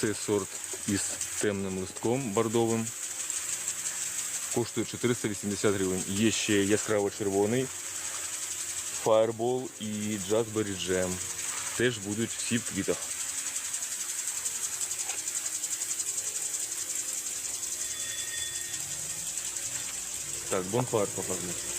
Це сорт із темним листком бордовим. Коштує 480 гривень. Є ще яскраво червоний Fireball і Jazzberry Jam. Теж будуть всі в квітах. Так, бонфар покажу.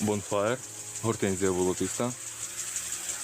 Bonfire, гортензія волотиста.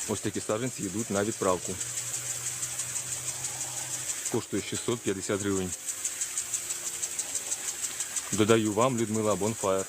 Ось такі саджанці йдуть на відправку. Коштує 650 гривень. Додаю вам, Людмила, Bonfire.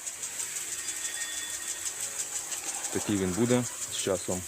Такий він буде з часом.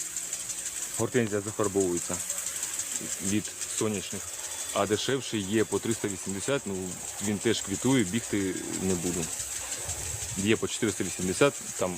Гортензія зафарбовується від сонячних. А дешевший є по 380, ну він теж квітує, бігти не буду. Є по 480, там